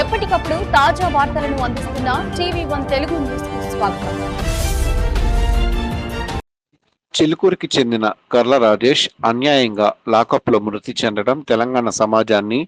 ఎప్పటికప్పుడు తాజా వార్తలను అందిస్తున్న టీవీ వన్ తెలుగు న్యూస్ స్వాగతం. చిలుకూరికి చెందిన కర్ల రాజేష్ అన్యాయంగా లాకప్లో మృతి చెందడం తెలంగాణ సమాజాన్ని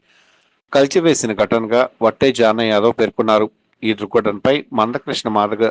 కలిచివేసిన ఘటనగా వట్టే జాన యాదవ్ పేర్కొన్నారు. ఈ దుర్ఘటనపై మందకృష్ణ మాదగ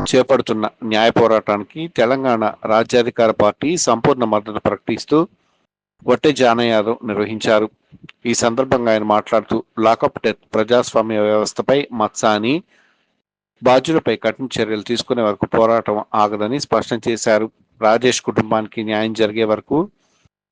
చేపడుతున్న న్యాయ పోరాటానికి తెలంగాణ రాజ్యాధికార పార్టీ సంపూర్ణ మద్దతు ప్రకటిస్తూ వట్టే జాన యాదవ్ నిర్వహించారు. ఈ సందర్భంగా ఆయన మాట్లాడుతూ లాకప్ డెత్ ప్రజాస్వామ్య వ్యవస్థపై మత్సాని బాధ్యులపై కఠిన చర్యలు తీసుకునే వరకు పోరాటం ఆగదని స్పష్టం చేశారు. రాజేష్ కుటుంబానికి న్యాయం జరిగే వరకు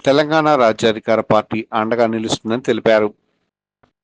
తెలంగాణ రాజ్యాధికార పార్టీ అండగా నిలుస్తుందని తెలిపారు.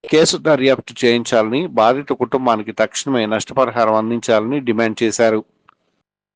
కేసు దర్యాప్తు చేయించాలని బాధిత కుటుంబానికి తక్షణమే నష్టపరిహారం అందించాలని డిమాండ్ చేశారు.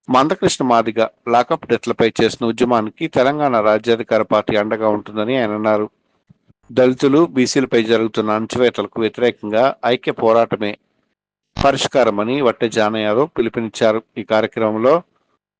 మందకృష్ణ మాదిగ లాకప్ డెత్లపై చేసిన ఉద్యమానికి తెలంగాణ రాజ్యాధికార పార్టీ అండగా ఉంటుందని ఆయన అన్నారు. దళితులు బీసీలపై జరుగుతున్న అణచివేతలకు వ్యతిరేకంగా ఐక్య పోరాటమే పరిష్కారమని వట్టె జాన యాదవ్ పిలుపునిచ్చారు. ఈ కార్యక్రమంలో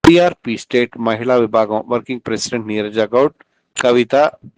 టిఆర్పి స్టేట్ మహిళా విభాగం వర్కింగ్ ప్రెసిడెంట్ నీరజ గౌడ్ కవిత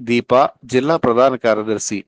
దీప జిల్లా ప్రధాన కార్యదర్శి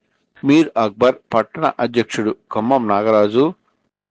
మీర్ అక్బర్ పట్టణ అధ్యక్షుడు Khammam Nagaraju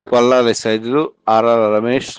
Vallali Saidulu RR Ramesh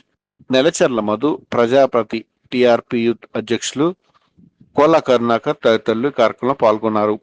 Nelacharla Madhu Prajapati TRP youth అధ్యక్షులు కోలా కరుణాకర్ తదితరులు కార్యక్రమంలో పాల్గొన్నారు.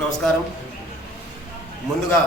నమస్కారం. ముందుగా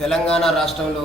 తెలంగాణ రాష్ట్రంలో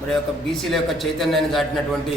మరి యొక్క బీసీల యొక్క చైతన్యాన్ని దాటినటువంటి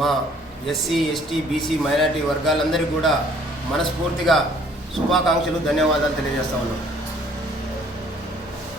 మా ఎస్సీ ఎస్టీ బీసీ మైనార్టీ వర్గాలందరికీ కూడా మనస్ఫూర్తిగా శుభాకాంక్షలు ధన్యవాదాలు తెలియజేస్తా ఉన్నాం.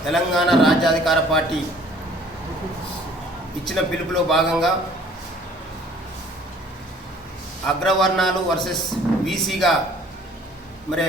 తెలంగాణ రాజ్యాధికార పార్టీ ఇచ్చిన పిలుపులో భాగంగా అగ్రవర్ణాలు వర్సెస్ బీసీగా మరి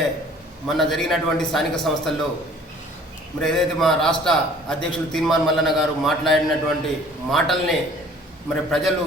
మొన్న జరిగినటువంటి స్థానిక సంస్థల్లో మరి ఏదైతే మా రాష్ట్ర అధ్యక్షులు తీర్మాన్ మల్లన్న గారు మాట్లాడినటువంటి మాటల్ని మరి ప్రజలు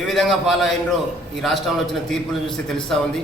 ఏ విధంగా ఫాలో అయినరో ఈ రాష్ట్రంలో వచ్చిన తీర్పులు చూస్తే తెలుస్తూ ఉంది.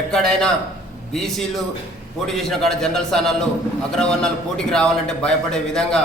ఎక్కడైనా బీసీలు పోటీ చేసిన కాడ జనరల్ స్థానాల్లో అగ్రవర్ణాలు పోటీకి రావాలంటే భయపడే విధంగా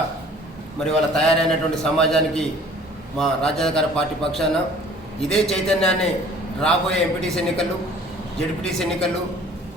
మరి వాళ్ళ తయారైనటువంటి సమాజానికి మా రాజ్యాధికార పార్టీ పక్షాన ఇదే చైతన్యాన్ని రాబోయే ఎంపీటీసీ ఎన్నికలు జడ్పీటీసీ ఎన్నికలు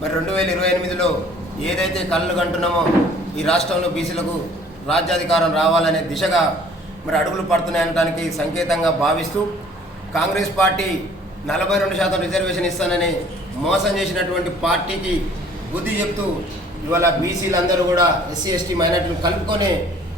మరి రెండు వేల ఇరవై ఎనిమిదిలో ఏదైతే కళ్ళు కంటున్నామో ఈ రాష్ట్రంలో బీసీలకు రాజ్యాధికారం రావాలనే దిశగా మరి అడుగులు పడుతున్నాయనడానికి సంకేతంగా భావిస్తూ కాంగ్రెస్ పార్టీ నలభై రెండు శాతం రిజర్వేషన్ ఇస్తానని మోసం చేసినటువంటి పార్టీకి బుద్ధి చెప్తూ ఇవాళ బీసీలందరూ కూడా ఎస్సీ ఎస్టీ మైనార్టీలు కలుపుకొని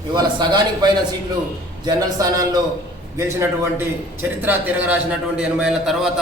ఇవాళ సగానికి పైన సీట్లు జనరల్ స్థానాల్లో గెలిచినటువంటి చరిత్ర తిరగరాసినటువంటి ఎనభై ఏళ్ళ తర్వాత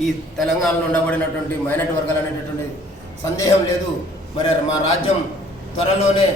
ఈ తెలంగాణలో ఉండబడినటువంటి మైనార్టీ వర్గాలు అనేటటువంటి సందేహం లేదు. మరి మా రాజ్యం త్వరలోనే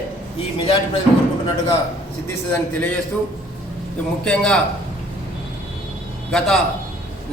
ఈ మెజార్టీ ప్రజలు కోరుకుంటున్నట్టుగా సిద్ధిస్తుందని తెలియజేస్తూ ముఖ్యంగా గత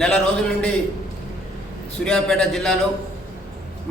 నెల రోజుల నుండి సూర్యాపేట జిల్లాలో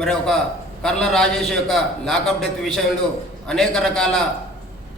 మరి ఒక కర్ల రాజేష్ యొక్క లాకప్ డెత్ విషయంలో అనేక రకాల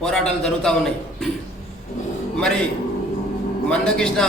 పోరాటాలు జరుగుతూ ఉన్నాయి. మరి మందకృష్ణ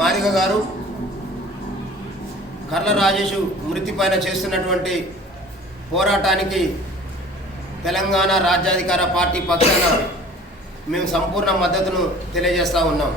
మాదిగ గారు కర్ల రాజేషు మృతి పైన చేస్తున్నటువంటి పోరాటానికి తెలంగాణ రాజ్యాధికార పార్టీ పక్షాన మేము సంపూర్ణ మద్దతును తెలియజేస్తూ ఉన్నాం.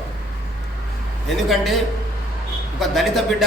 ఎందుకంటే ఒక దళిత బిడ్డ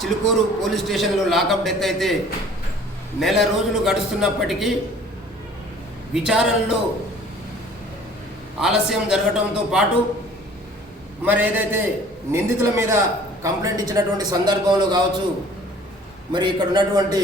చిలుకూరు పోలీస్ స్టేషన్లో లాకప్ డెత్ అయితే నెల రోజులు గడుస్తున్నప్పటికీ విచారణలో ఆలస్యం జరగడంతో పాటు మరి ఏదైతే నిందితుల మీద కంప్లైంట్ ఇచ్చినటువంటి సందర్భంలో కావచ్చు మరి ఇక్కడ ఉన్నటువంటి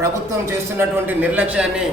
ప్రభుత్వం చేస్తున్నటువంటి నిర్లక్ష్యాన్ని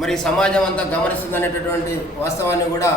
మరి సమాజం అంతా గమనిస్తుందనేటటువంటి వాస్తవాన్ని కూడా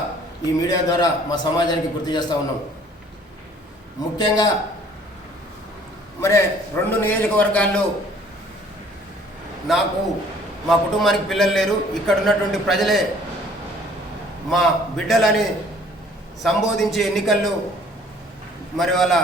ఈ మీడియా ద్వారా మా సమాజానికి గుర్తు చేస్తూ ఉన్నాం. ముఖ్యంగా మరి రెండు నియోజకవర్గాల్లో నాకు మా కుటుంబానికి పిల్లలు లేరు. ఇక్కడ ఉన్నటువంటి ప్రజలే మా బిడ్డలని సంబోధించే ఎన్నికల్లో మరి వాళ్ళ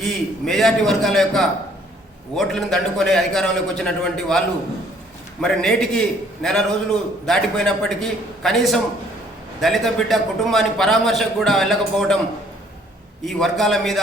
ఈ మెజార్టీ వర్గాల యొక్క ఓట్లను దండుకొని అధికారంలోకి వచ్చినటువంటి వాళ్ళు మరి నేటికి నెల రోజులు దాటిపోయినప్పటికీ కనీసం దళిత బిడ్డ కుటుంబాన్ని పరామర్శకు కూడా వెళ్ళకపోవడం ఈ వర్గాల మీద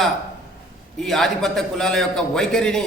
ఈ ఆధిపత్య కులాల యొక్క వైఖరిని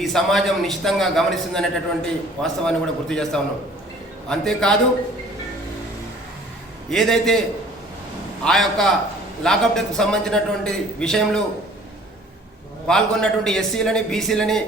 ఈ సమాజం నిశ్చితంగా గమనిస్తుందనేటటువంటి వాస్తవాన్ని కూడా గుర్తు చేస్తా ఉన్నాం. అంతేకాదు ఏదైతే ఆ యొక్క లాకప్ డెత్కు సంబంధించినటువంటి విషయంలో పాల్గొన్నటువంటి ఎస్సీలని బీసీలని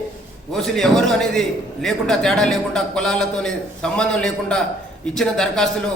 ఓసీలు ఎవరు అనేది లేకుండా తేడా లేకుండా కులాలతో సంబంధం లేకుండా ఇచ్చిన దరఖాస్తులు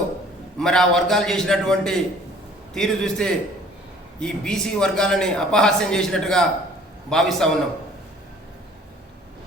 మరి ఆ వర్గాలు చేసినటువంటి తీరు చూస్తే ఈ బీసీ వర్గాలని అపహాస్యం చేసినట్టుగా భావిస్తూ ఉన్నాం.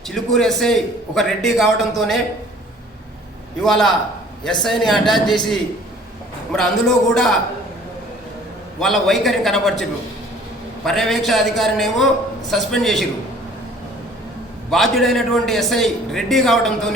చిలుకూరు ఎస్ఐ ఒక రెడ్డి కావడంతోనే ఇవాళ ఎస్ఐని అటాచ్ చేసి మరి అందులో కూడా వాళ్ళ వైఖరిని కనపరిచారు పర్యవేక్ష అధికారినేమో సస్పెండ్ చేసిరు బాధ్యుడైనటువంటి ఎస్ఐ రెడ్డి కావడంతో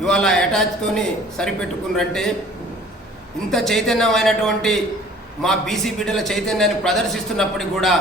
ఇవాళ అటాచ్తోని సరిపెట్టుకున్నారంటే ఇంత చైతన్యమైనటువంటి మా బీసీ బిడ్డల చైతన్యాన్ని ప్రదర్శిస్తున్నప్పటికీ కూడా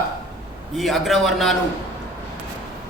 ఈ అగ్రవర్ణాలు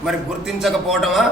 మరి గుర్తించకపోవటమా?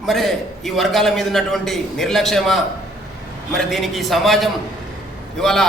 మరి ఈ వర్గాల మీద ఉన్నటువంటి నిర్లక్ష్యమా? మరి దీనికి సమాజం ఇవాళ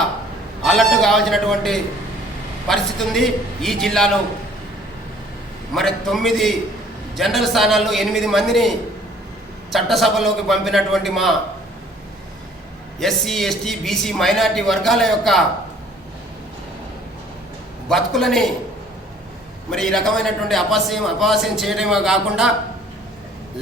అలర్ట్ కావాల్సినటువంటి పరిస్థితి ఉంది. ఈ జిల్లాలో మరి తొమ్మిది జనరల్ స్థానాల్లో ఎనిమిది మందిని చట్టసభలోకి పంపినటువంటి మా ఎస్సీ ఎస్టీ బీసీ మైనార్టీ వర్గాల యొక్క బతుకులని మరి ఈ రకమైనటువంటి అపస్యం అపహాస్యం చేయడమే కాకుండా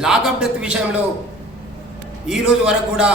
లాకప్ డెత్ విషయంలో ఈరోజు వరకు కూడా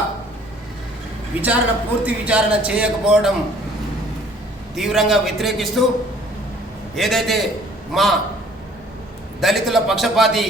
విచారణ పూర్తి విచారణ చేయకపోవడం తీవ్రంగా వ్యతిరేకిస్తూ ఏదైతే మా దళితుల పక్షపాతి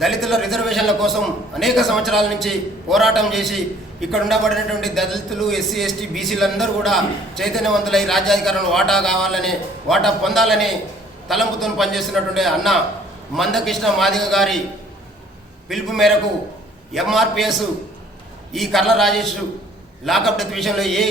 దళితుల రిజర్వేషన్ల కోసం అనేక సంవత్సరాల నుంచి పోరాటం చేసి ఇక్కడ ఉండబడినటువంటి దళితులు ఎస్సీ ఎస్టీ బీసీలందరూ కూడా చైతన్యవంతులై రాజ్యాధికారులు వాటా కావాలని వాటా పొందాలని తలంపుతో పనిచేస్తున్నటువంటి అన్న మందకృష్ణ మాదిగ గారి పిలుపు మేరకు ఎంఆర్పిఎస్ ఈ కర్ల రాజేష్ లాకప్ డెత్ విషయంలో ఏ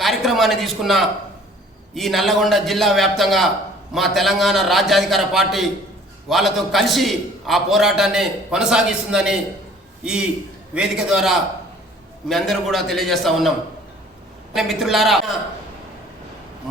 కార్యక్రమాన్ని తీసుకున్న ఈ నల్లగొండ జిల్లా వ్యాప్తంగా మా తెలంగాణ రాజ్యాధికార పార్టీ వాళ్ళతో కలిసి ఆ పోరాటాన్ని కొనసాగిస్తుందని ఈ వేదిక ద్వారా మీ అందరూ కూడా తెలియజేస్తూ ఉన్నాం. మిత్రులారా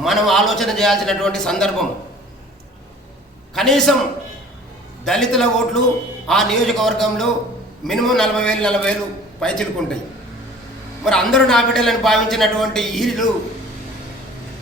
మనం ఆలోచన చేయాల్సినటువంటి సందర్భం కనీసం దళితుల ఓట్లు ఆ నియోజకవర్గంలో మినిమం నలభై వేలు నలభై వేలు పైచిలుకుంటాయి. మరి అందరూ నా బిడ్డలని భావించినటువంటి ఈలు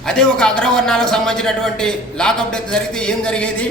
అదే ఒక అగ్రవర్ణాలకు సంబంధించినటువంటి లాకప్ డెత్ జరిగితే ఏం జరిగేది?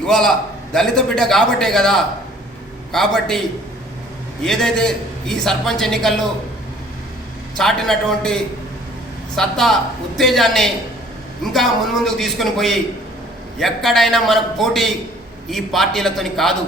ఇవాళ దళిత బిడ్డ కాబట్టే కదా. కాబట్టి ఏదైతే ఈ సర్పంచ్ ఎన్నికల్లో చాటినటువంటి సత్తా ఉత్తేజాన్ని ఇంకా మున్ముందుకు తీసుకొని పోయి ఎక్కడైనా మనకు పోటీ ఈ పార్టీలతోని కాదు.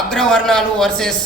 అగ్రవర్ణాలు వర్సెస్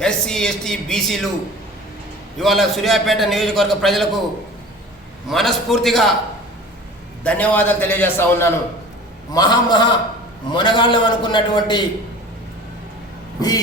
ఎస్సీ ఎస్టీ బీసీలు ఇవాళ సూర్యాపేట నియోజకవర్గ ప్రజలకు మనస్ఫూర్తిగా ధన్యవాదాలు తెలియజేస్తా ఉన్నాను. మహామహా మునగాళ్ళం అనుకున్నటువంటి ఈ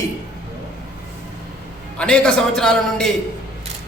అనేక సంవత్సరాల నుండి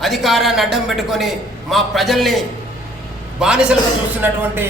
అధికారాన్ని అడ్డం పెట్టుకొని మా ప్రజల్ని బానిసలుగా చూస్తున్నటువంటి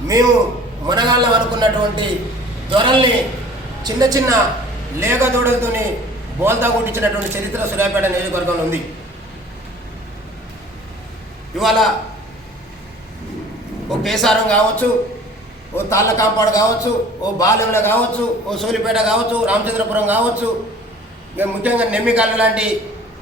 మేము మునగాళ్ళం అనుకున్నటువంటి దొరల్ని చిన్న చిన్న లేగ దూడలతోని బోల్తా కొట్టించినటువంటి చరిత్ర సూర్యాపేట నియోజకవర్గంలో ఉంది. ఇవాళ ఓ కేసారం కావచ్చు ఓ తాళ్ళకాంపాడు కావచ్చు ఓ బాలెంల కావచ్చు ఓ సూలిపేట కావచ్చు రామచంద్రపురం కావచ్చు ఇంకా ముఖ్యంగా నెమ్మికల్లు లాంటి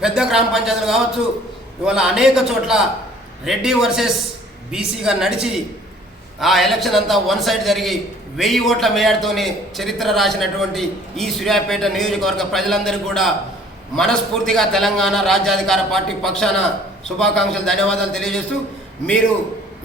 పెద్ద గ్రామ పంచాయతీలు కావచ్చు ఇవాళ అనేక చోట్ల రెడ్డి వర్సెస్ బీసీగా నడిచి ఆ ఎలక్షన్ అంతా వన్ సైడ్ జరిగి వెయ్యి ఓట్ల మేయర్తోనే చరిత్ర రాసినటువంటి ఈ సూర్యాపేట నియోజకవర్గ ప్రజలందరూ కూడా మనస్ఫూర్తిగా తెలంగాణ రాజ్యాధికార పార్టీ పక్షాన శుభాకాంక్షలు ధన్యవాదాలు తెలియజేస్తూ మీరు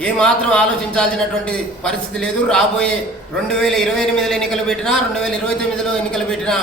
ఏమాత్రం ఆలోచించాల్సినటువంటి పరిస్థితి లేదు. రాబోయే రెండు వేల ఇరవై ఎనిమిదిలో ఎన్నికలు పెట్టినా రెండు వేల ఇరవై తొమ్మిదిలో ఎన్నికలు పెట్టినా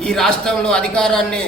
ఈ రాష్ట్రంలో అధికారాన్ని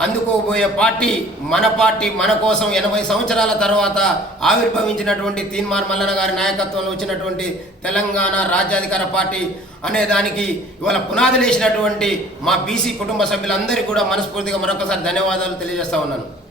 అందుకోబోయే పార్టీ మన పార్టీ మన కోసం ఎనభై సంవత్సరాల తర్వాత ఆవిర్భవించినటువంటి తీన్మార్ మల్లన గారి నాయకత్వంలో వచ్చినటువంటి తెలంగాణ రాజ్యాధికార పార్టీ అనే దానికి ఇవాళ పునాదులు వేసినటువంటి మా బీసీ కుటుంబ సభ్యులందరికీ కూడా మనస్ఫూర్తిగా మరొకసారి ధన్యవాదాలు తెలియజేస్తా ఉన్నాను.